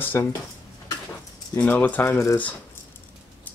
Preston, you know what time it is.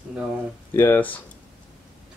No, Yes,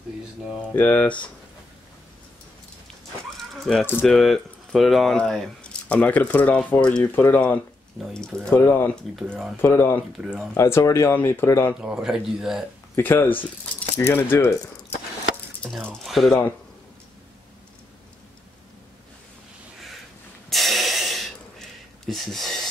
please no. yes. You have to do it. Put it on. Why? I'm not gonna put it on for you. Put it on. No, you put it Put on. it on. You put it on. Put it on. You put it on. It's already on me. Put it on. Why would I do that? Because you're gonna do it. No. Put it on. This is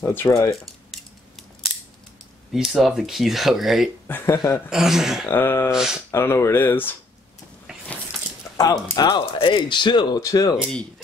That's right. You still have the key though, right? uh, I don't know where it is. Ow, ow, hey, chill, chill. Idiot.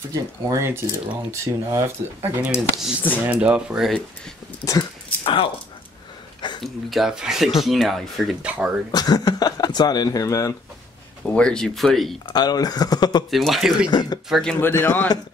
Freaking oriented it wrong too. Now I have to. I can't even stand up right. Ow. You gotta find the key now. You freaking tard. It's not in here, man. Well, where'd you put it? I don't know. Then why would you freaking put it on?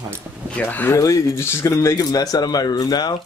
Oh my god. really? You're just gonna make a mess out of my room now?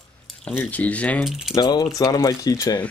On your keychain? No, it's not on my keychain.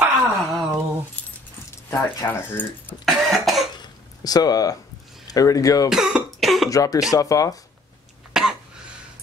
Ow! That kind of hurt. So, uh, are you ready to go drop your stuff off?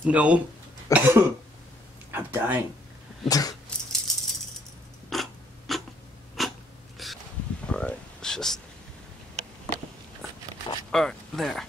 No. I'm dying. Alright, it's just. Alright, there.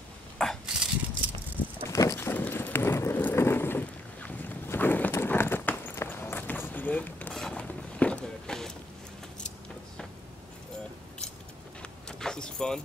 You good? Okay, cool. That's, yeah.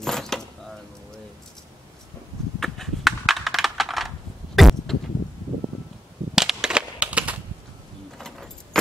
This fun. I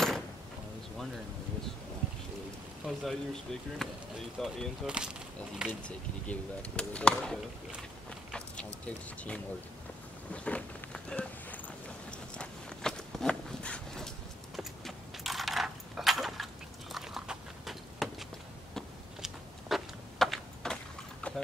was wondering where this one actually. Oh, is that your speaker that you thought Ian took? Well, he did take it. He gave it back to Oh, her. okay, okay. It takes teamwork.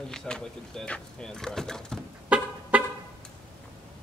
Of just have like a dead hand right now.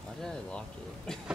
Why did I lock it?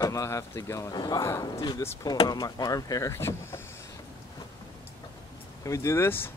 I'm gonna have to go and Ah, dude, this is pulling on my arm hair. Can we do this?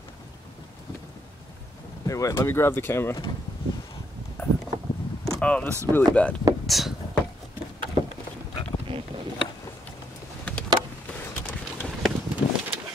Hey, wait, let me grab the camera. Oh, this is really bad.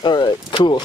Alright, cool.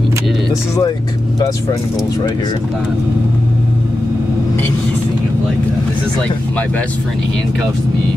We did it. This is like best friend goals right here. not anything like that. This is like my best friend handcuffed me,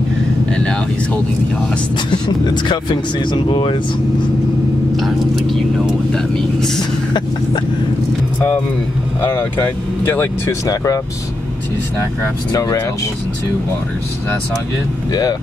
and now he's holding me hostage. it's cuffing season, boys. I don't think you know what that means. Um, I don't know, can I get like two snack wraps? Two snack wraps, two No ranch? doubles, and two waters. Does that sound good? Yeah.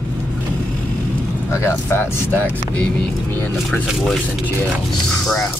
I got fat stacks, baby. Me and the prison boys in jail. Crap.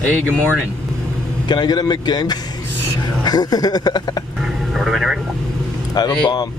Hey, good morning. Can I get a McGang? Order when you're ready. I have Hey. a bomb.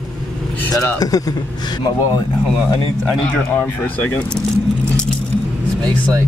Shut up. My wallet. Hold on. I need I need your arm for a second. this makes like.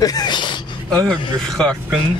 oh, disgusting.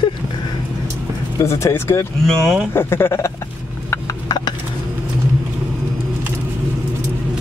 Does it taste good? No.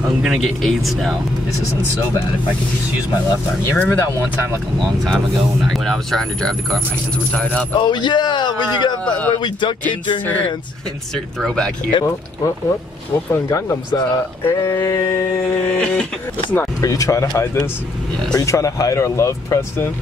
I'm gonna get AIDS now. This isn't so bad if I could just use my left arm. You remember that one time, like a long time ago, when I when I was trying to drive the car, my hands were tied up. Oh Like, yeah, when you got ah. when we duct taped your hands. Insert throwback here. Whoop whoop whoop whoop on Gangnam Style. Hey. this is not. Are you trying to hide this? Yes. Are you trying to hide our love, Preston?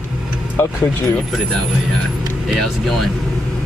How could you? you? Put it that way, yeah. Hey, how's it going?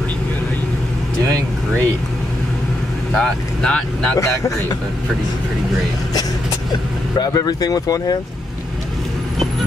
Pretty good. How you doing? Great. Not not not that great, but pretty pretty great. Grab everything with one hand.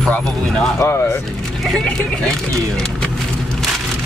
Probably not. All right. Thank you.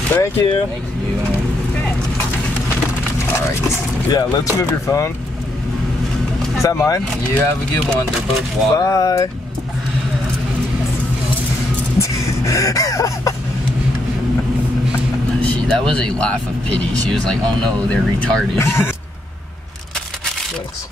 Thank you. Thank you. All right. Yeah, let's move your phone. Is that mine? You have a good one. They're both water. Bye. That was a laugh of pity. She was like, oh no, they're retarded. Thanks.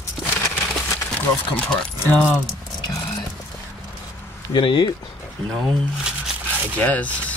Glove compartment. Oh, um, God. You gonna eat? No, I guess.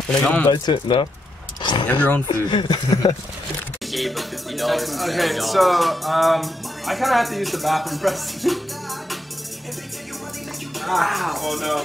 Can I get a bite to it? No? Have your own food. okay, so um, I kind of have to use the bathroom, first. ah, oh no.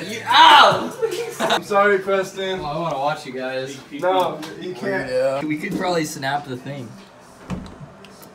you, Ow! I'm sorry, Preston. Oh, I want to watch you guys. No, you can't. We could probably snap the thing.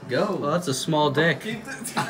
Go. Well, that's a small dick. Keep the- oh,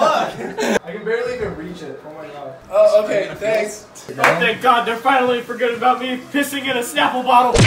look. I can barely even reach it. Oh my god. Oh, okay, thanks. Oh, thank God, they're finally forgetting about me pissing in a Snapple bottle.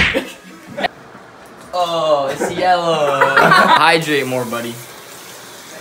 Oh, it's yellow. Hydrate more, buddy.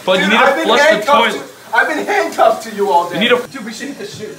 But you need I've to flush the toilet. to- I've been handcuffed to you all day. You need to- Dude, we should hit the chute.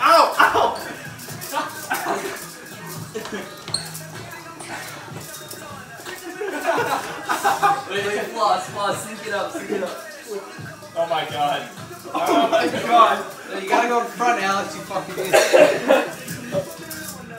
Ow! Ow! Wait, wait, floss, floss, sync it up, sync it up. oh my God. Oh my god. You gotta go in front, Alex. You fucking idiot.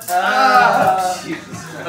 Ah.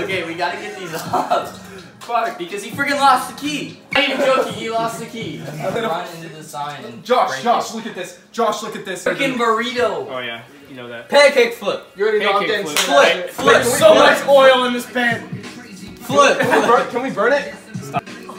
Okay, we gotta get these off. Fuck. Because he freaking lost the key. I'm joking, he lost the key. I'm Run into the sign and Josh, break Josh, it. look at this. Josh, look at this. Freaking burrito. Oh yeah, you know that. Pancake flip. You already know I'm getting flip. some of Flip, flip. So much oil in this pan. Flip. Can we burn, can we burn it?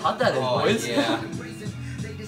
Hot that is, oh, boys. Yeah.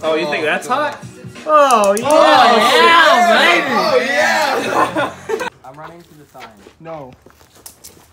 Oh, you think that's oh, hot? Oh, oh yeah. baby. Oh yeah! I'm running to the sign. No.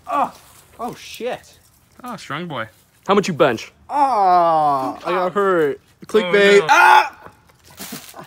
Oh. Oh shit. Oh, strong boy. How much you bench? Ah, I got hurt. Clickbait. no. Ah!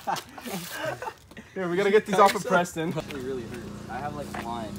Here, we gotta get these off of Preston. It really hurts. I have like lines.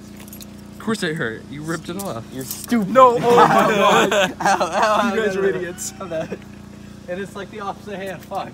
Of course it hurt. You ripped it off. You're stupid. No, oh my god. Ow, ow, You guys are idiots. And it's like the opposite hand. Fuck.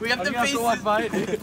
We have I'm to gonna have face to walk it. by it.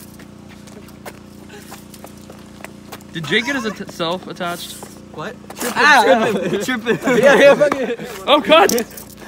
Did Jake get his at- self attached? What? Tripping. Tripping. Yeah, yeah, fucking. Oh god.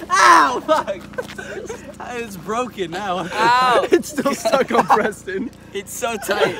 Ow! Fuck! It's broken now. Ow! It's still stuck on Preston. It's so tight.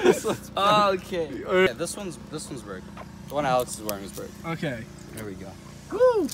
okay. Uh, yeah, this one's this one's broken. The one Alex is wearing is broken. Okay. There we go.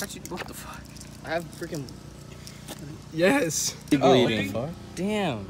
Actually, what the fuck? I have freaking Yes. Oh, bleeding. damn.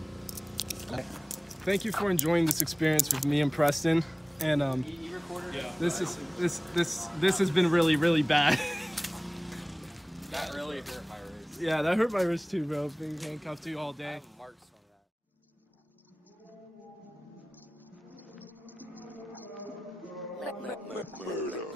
Thank you for enjoying this experience with me and Preston. And um, You this is this this this has been really really bad. That really hurt my wrist. yeah, that hurt my wrist too, bro. Being handcuffed to you all day.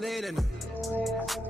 later.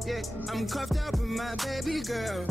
Yeah, I'm cuffed up with my baby girl.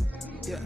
Yeah,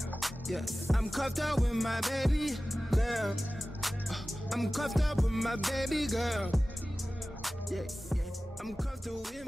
yeah, I'm cuffed up with my baby girl. Uh, I'm cuffed up with my baby girl. Yeah, yeah, I'm comfortable with.